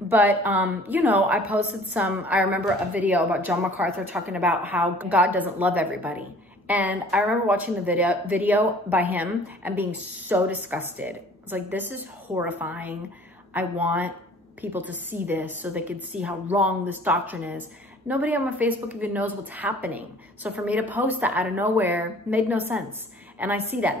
But, um, you know, I posted some, I remember a video about John MacArthur talking about how God doesn't love everybody. And I remember watching the video, video by him and being so disgusted. It's like, this is horrifying. I want people to see this so they could see how wrong this doctrine is. Nobody on my Facebook even knows what's happening. So for me to post that out of nowhere made no sense. And I see that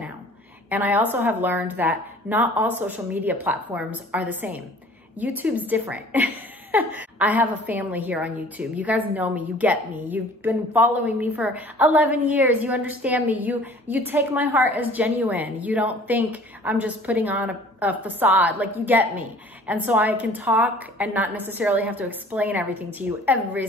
now. And I also have learned that not all social media platforms are the same. YouTube's different. I have a family here on YouTube. You guys know me. You get me. You've been following me for 11 years. You understand me. You you take my heart as genuine. You don't think I'm just putting on a, a facade. Like you get me. And so I can talk and not necessarily have to explain everything to you every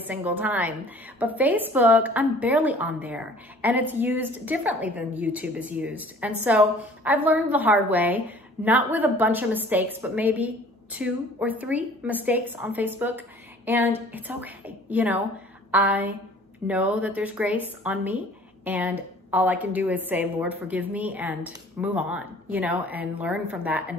single time. But Facebook, I'm barely on there. And it's used differently than YouTube is used. And so I've learned the hard way, not with a bunch of mistakes, but maybe two or three mistakes on Facebook and it's okay. You know, I know that there's grace on me and all I can do is say, Lord, forgive me and move on, you know, and learn from that and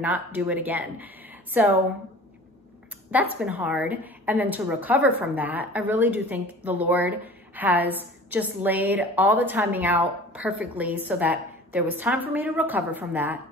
not do it again. So that's been hard. And then to recover from that, I really do think the Lord has just laid all the timing out perfectly so that there was time for me to recover from that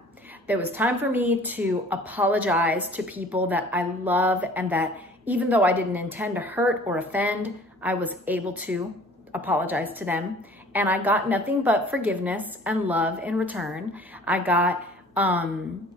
there was time for me to apologize to people that I love and that even though I didn't intend to hurt or offend, I was able to apologize to them. And I got nothing but forgiveness and love in return. I got, um,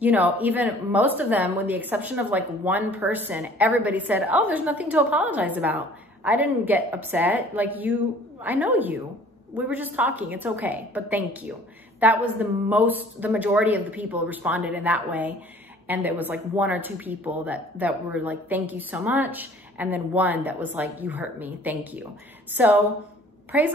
you know, even most of them, with the exception of like one person, everybody said, oh, there's nothing to apologize about. I didn't get upset. Like you, I know you. We were just talking. It's okay, but thank you that was the most, the majority of the people responded in that way. And there was like one or two people that, that were like, thank you so much. And then one that was like, you hurt me, thank you. So praise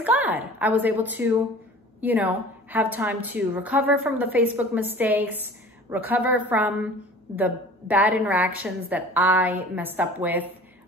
God. I was able to, you know, have time to recover from the Facebook mistakes, recover from the bad interactions that I messed up with,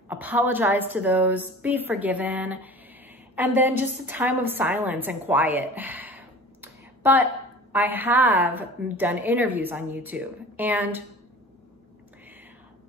apologize to those, be forgiven, and then just a time of silence and quiet. But I have done interviews on YouTube and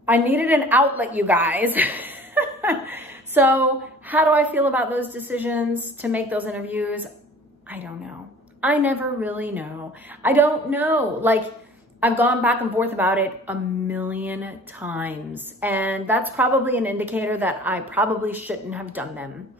I needed an outlet, you guys. so how do I feel about those decisions to make those interviews? I don't know. I never really know. I don't know. Like, I've gone back and forth about it a million times. And that's probably an indicator that I probably shouldn't have done them.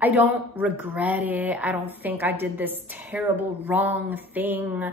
I don't regret it. I don't think I did this terrible wrong thing.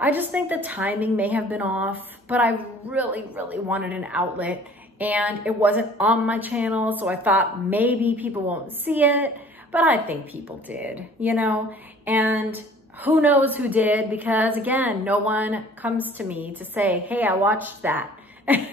I just think the timing may have been off, but I really, really wanted an outlet and it wasn't on my channel. So I thought maybe people won't see it, but I think people did, you know, and who knows who did because again, no one comes to me to say, hey, I watched that.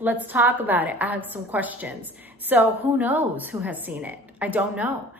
Let's talk about it. I have some questions. So who knows who has seen it? I don't know.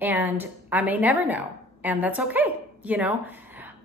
And I may never know. And that's okay, you know?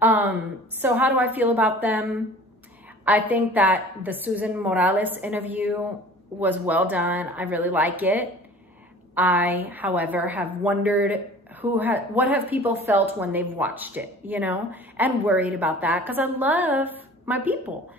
Um, so how do I feel about them? I think that the Susan Morales interview was well done. I really like it. I, however, have wondered who ha what have people felt when they've watched it, you know, and worried about that because I love my people.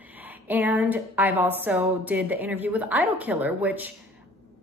And I've also did the interview with Idol Killer, which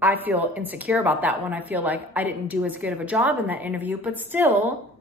I feel insecure about that one. I feel like I didn't do as good of a job in that interview, but still,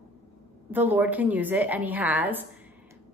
the Lord can use it and He has.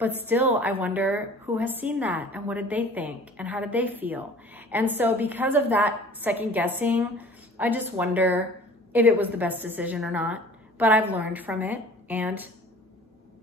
But still, I wonder who has seen that and what did they think and how did they feel? And so, because of that second guessing, I just wonder if it was the best decision or not. But I've learned from it and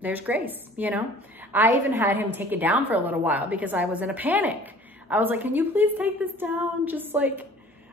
there's grace, you know? I even had him take it down for a little while because I was in a panic. I was like, can you please take this down? Just like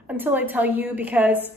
until I tell you because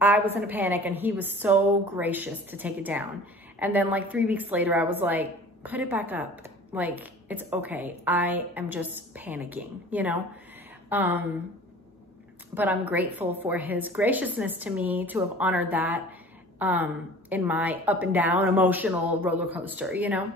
I was in a panic and he was so gracious to take it down. And then like three weeks later, I was like, put it back up. Like, it's okay. I am just panicking, you know? Um, but I'm grateful for his graciousness to me to have honored that um, in my up and down emotional roller coaster, you know?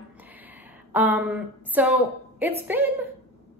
Um, so it's been,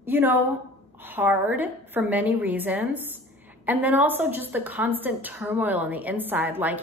you know, hard for many reasons. And then also just the constant turmoil on the inside. Like,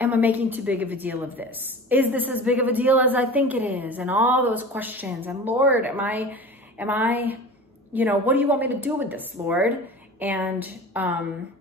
am I making too big of a deal of this? Is this as big of a deal as I think it is? And all those questions. And Lord, am I, am I, you know, what do you want me to do with this, Lord? And um,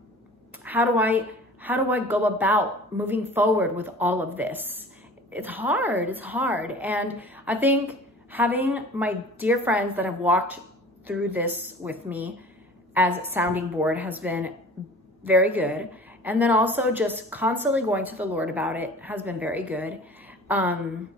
how do I, how do I go about moving forward with all of this? It's hard, it's hard. And I think having my dear friends that have walked through this with me as sounding board has been very good. And then also just constantly going to the Lord about it has been very good. Um,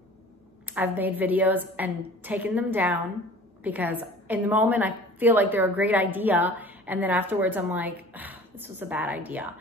I've made videos and taken them down because in the moment I feel like they're a great idea. And then afterwards I'm like, this was a bad idea.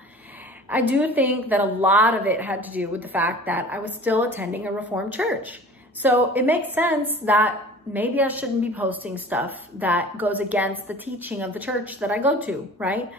I do think that a lot of it had to do with the fact that I was still attending a Reformed church. So it makes sense that maybe I shouldn't be posting stuff that goes against the teaching of the church that I go to, right?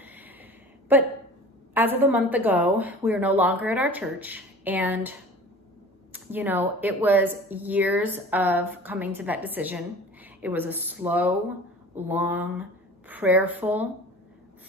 But as of a month ago, we are no longer at our church. And, you know, it was years of coming to that decision. It was a slow, long, prayerful,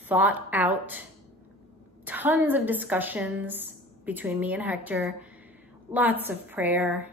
thought out, tons of discussions between me and Hector, lots of prayer,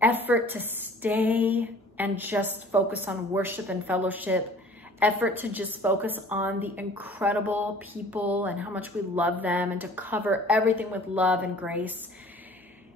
effort to stay and just focus on worship and fellowship, effort to just focus on the incredible people and how much we love them and to cover everything with love and grace.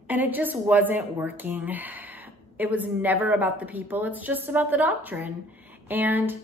And it just wasn't working. It was never about the people. It's just about the doctrine. And,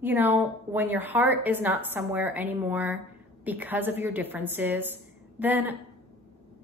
you know, when your heart is not somewhere anymore because of your differences, then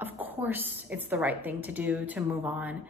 of course it's the right thing to do to move on.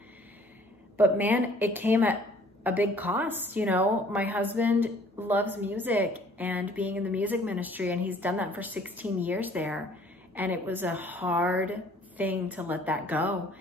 But man, it came at a big cost. You know, my husband loves music and being in the music ministry, and he's done that for 16 years there. And it was a hard thing to let that go.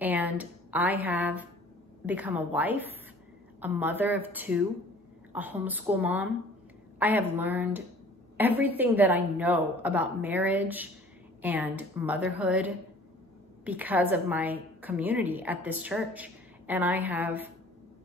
And I have become a wife, a mother of two, a homeschool mom. I have learned everything that I know about marriage and motherhood because of my community at this church and I have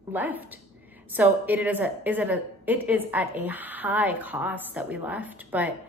left. So it is a is it a it is at a high cost that we left, but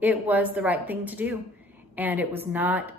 it was the right thing to do. And it was not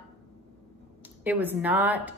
it was not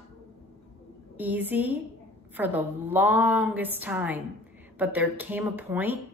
easy for the longest time, but there came a point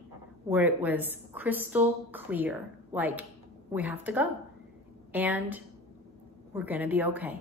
where it was crystal clear, like we have to go and we're going to be okay.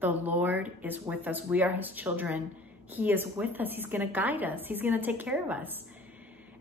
The Lord is with us. We are his children. He is with us. He's going to guide us. He's going to take care of us.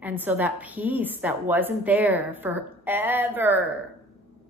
And so that peace that wasn't there forever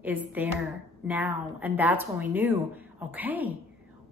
is there now. And that's when we knew, okay,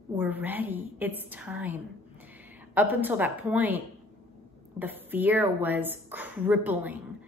we're ready. It's time. Up until that point, the fear was crippling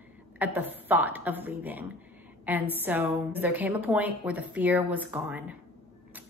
at the thought of leaving. And so there came a point where the fear was gone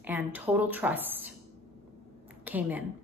and total trust came in.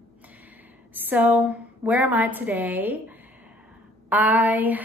So where am I today? I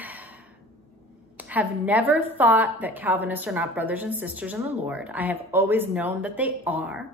have never thought that Calvinists are not brothers and sisters in the Lord. I have always known that they are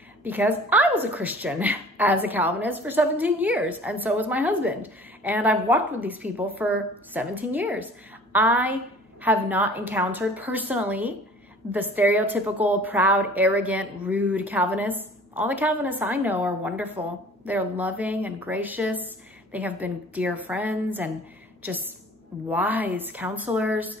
because I was a Christian as a Calvinist for 17 years and so was my husband. And I've walked with these people for 17 years. I have not encountered personally the stereotypical proud, arrogant, rude Calvinists. All the Calvinists I know are wonderful. They're loving and gracious. They have been dear friends and just wise counselors.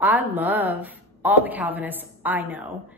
I love all the Calvinists I know.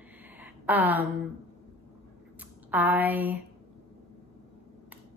Um, I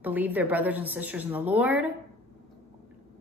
believe they're brothers and sisters in the Lord.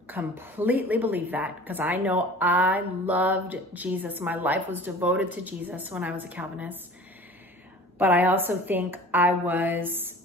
Completely believe that because I know I loved Jesus. My life was devoted to Jesus when I was a Calvinist. But I also think I was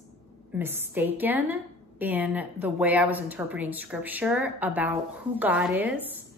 mistaken in the way I was interpreting scripture about who God is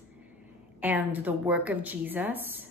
and the work of Jesus.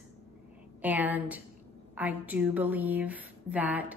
And I do believe that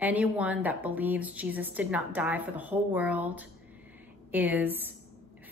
anyone that believes Jesus did not die for the whole world is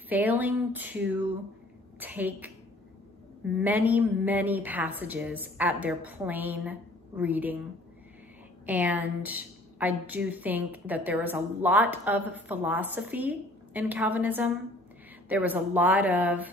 failing to take many, many passages at their plain reading. And I do think that there is a lot of philosophy in Calvinism. There was a lot of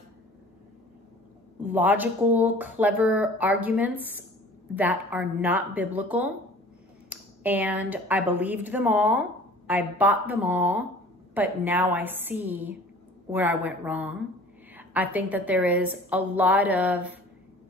logical, clever arguments that are not biblical. And I believed them all. I bought them all. But now I see where I went wrong. I think that there is a lot of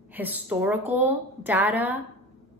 historical data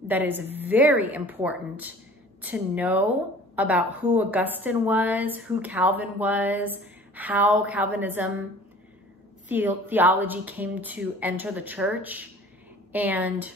that is very important to know about who Augustine was, who Calvin was, how Calvinism the theology came to enter the church and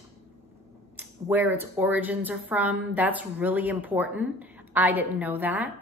where its origins are from. That's really important. I didn't know that.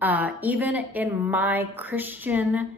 Uh, even in my Christian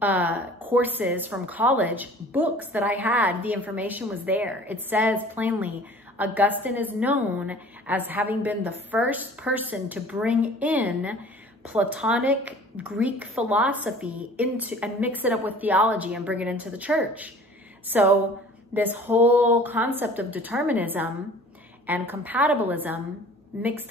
uh, courses from college, books that I had, the information was there. It says plainly, Augustine is known as having been the first person to bring in Platonic Greek philosophy into and mix it up with theology and bring it into the church. So this whole concept of determinism and compatibilism mixed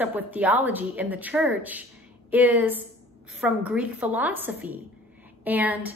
up with theology in the church is from Greek philosophy. And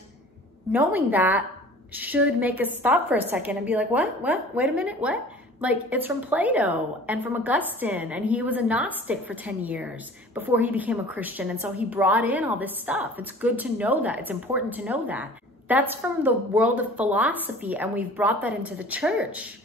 knowing that should make us stop for a second and be like, what, what, wait a minute, what? Like it's from Plato and from Augustine and he was a Gnostic for 10 years before he became a Christian. And so he brought in all this stuff. It's good to know that. It's important to know that. That's from the world of philosophy and we've brought that into the church.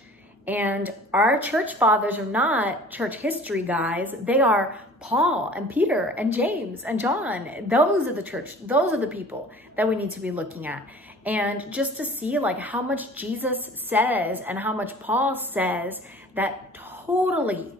And our church fathers are not church history guys. They are Paul and Peter and James and John. Those are the church. Those are the people that we need to be looking at and just to see like how much Jesus says and how much Paul says that totally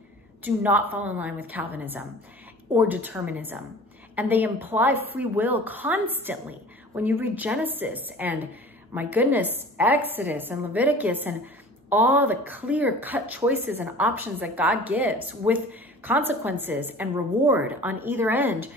do not fall in line with Calvinism or determinism. And they imply free will constantly. When you read Genesis and my goodness, Exodus and Leviticus and all the clear cut choices and options that God gives with consequences and reward on either end,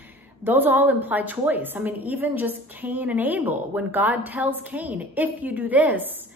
those all imply choice. I mean, even just Cain and Abel, when God tells Cain, if you do this,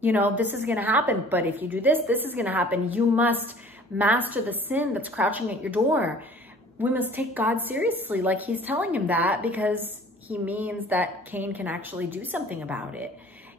you know, this is going to happen. But if you do this, this is going to happen. You must master the sin that's crouching at your door. We must take God seriously, like he's telling him that, because he means that Cain can actually do something about it.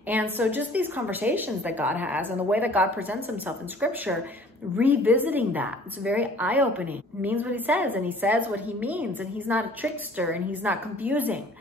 And so just these conversations that God has and the way that God presents himself in scripture, revisiting that. It's very eye-opening. means what he says and he says what he means and he's not a trickster and he's not confusing.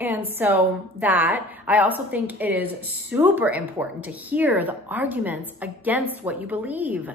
And so that, I also think it is super important to hear the arguments against what you believe,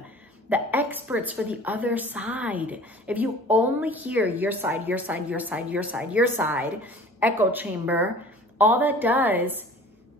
the experts for the other side. If you only hear your side, your side, your side, your side, your side, echo chamber, all that does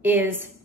is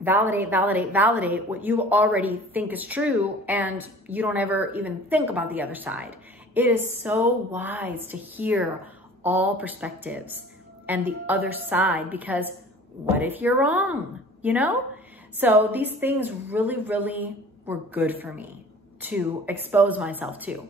validate, validate, validate what you already think is true and you don't ever even think about the other side. It is so wise to hear all perspectives and the other side because what if you're wrong, you know? So these things really, really were good for me to expose myself to.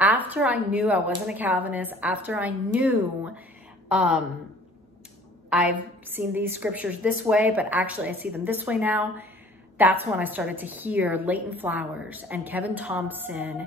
After I knew I wasn't a Calvinist, after I knew um, I've seen these scriptures this way, but actually I see them this way now. That's when I started to hear Leighton Flowers and Kevin Thompson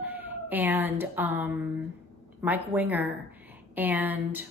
and um, Mike Winger and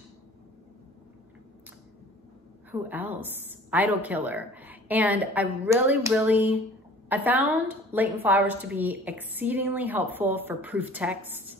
who else? Idol Killer. And I really, really, I found Leighton Flowers to be exceedingly helpful for proof texts.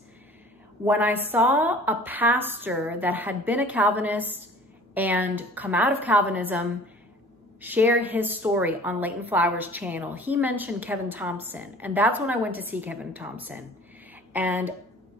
When I saw a pastor that had been a Calvinist and come out of Calvinism share his story on Leighton Flowers channel, he mentioned Kevin Thompson. And that's when I went to see Kevin Thompson. And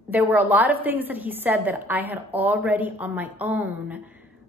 there were a lot of things that he said that I had already on my own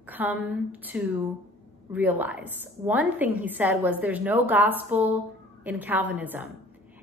come to realize. One thing he said was there's no gospel in Calvinism.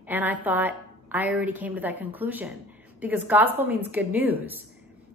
And I thought I already came to that conclusion because gospel means good news.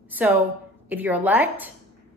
So if you're elect,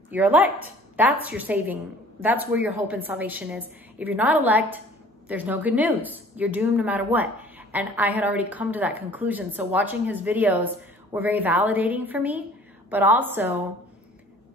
you're elect. That's your saving that's where your hope and salvation is. If you're not elect, there's no good news. You're doomed no matter what. And I had already come to that conclusion. So watching his videos were very validating for me, but also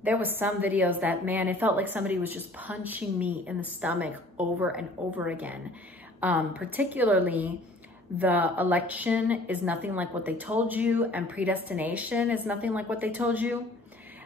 there was some videos that, man, it felt like somebody was just punching me in the stomach over and over again. Um, particularly the election is nothing like what they told you and predestination is nothing like what they told you.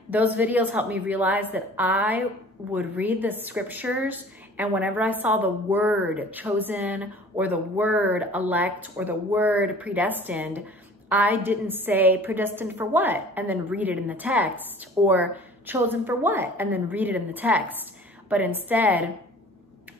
Those videos helped me realize that I would read the scriptures and whenever I saw the word chosen or the word elect or the word predestined, I didn't say predestined for what and then read it in the text or chosen for what and then read it in the text. But instead,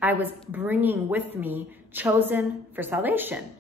I was bringing with me chosen for salvation.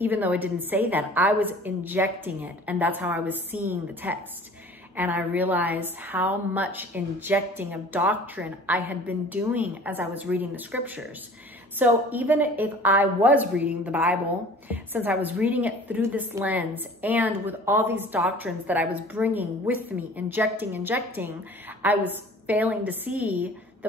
Even though it didn't say that, I was injecting it and that's how I was seeing the text and I realized how much injecting of doctrine I had been doing as I was reading the scriptures. So even if I was reading the Bible, since I was reading it through this lens and with all these doctrines that I was bringing with me, injecting, injecting, I was failing to see the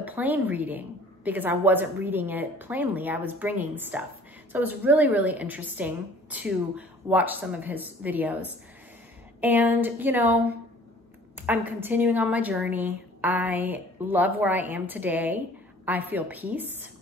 plain reading because I wasn't reading it plainly. I was bringing stuff. So it was really, really interesting to watch some of his videos. And, you know, I'm continuing on my journey. I love where I am today. I feel peace.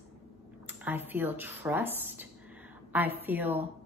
I feel trust. I feel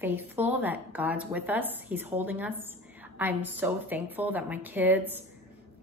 faithful that God's with us. He's holding us. I'm so thankful that my kids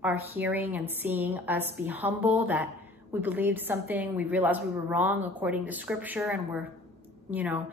are hearing and seeing us be humble, that we believed something, we realized we were wrong according to scripture, and we're, you know,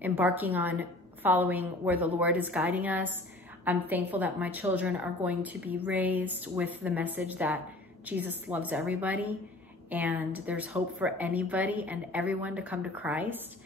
embarking on following where the Lord is guiding us. I'm thankful that my children are going to be raised with the message that Jesus loves everybody and there's hope for anybody and everyone to come to Christ.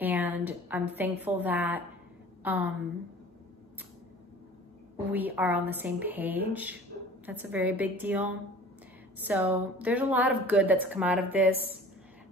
And I'm thankful that um, we are on the same page. That's a very big deal. So there's a lot of good that's come out of this.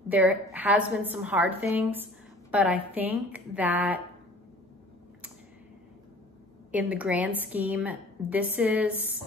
There has been some hard things, but I think that in the grand scheme, this is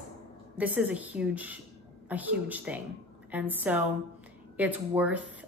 this is a huge a huge thing. And so it's worth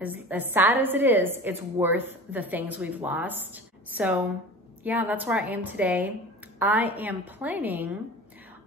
as, as sad as it is, it's worth the things we've lost. So yeah, that's where I am today. I am planning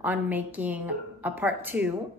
on making a part two,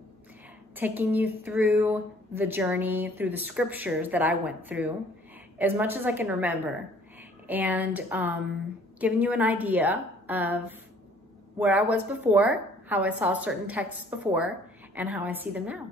taking you through the journey, through the scriptures that I went through, as much as I can remember. And um, giving you an idea of where I was before, how I saw certain texts before, and how I see them now.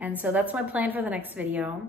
And so that's my plan for the next video.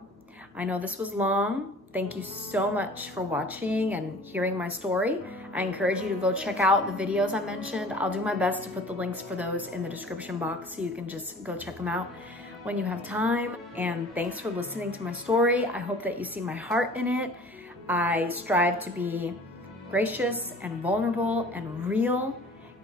I know this was long. Thank you so much for watching and hearing my story. I encourage you to go check out the videos I mentioned. I'll do my best to put the links for those in the description box so you can just go check them out when you have time. And thanks for listening to my story. I hope that you see my heart in it. I strive to be gracious and vulnerable and real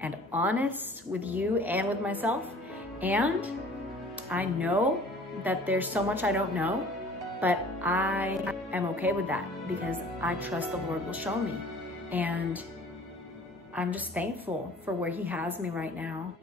and honest with you and with myself. And I know that there's so much I don't know, but I am okay with that because I trust the Lord will show me. And I'm just thankful for where he has me right now.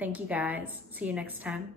Thank you guys. See you next time.